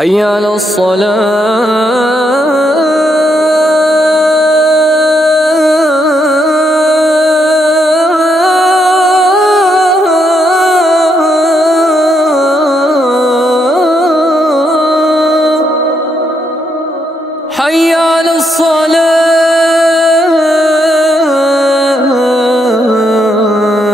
حي على الصلاة.